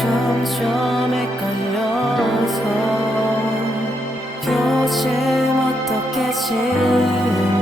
점점 헷갈려서 요즘 어떻게 지내?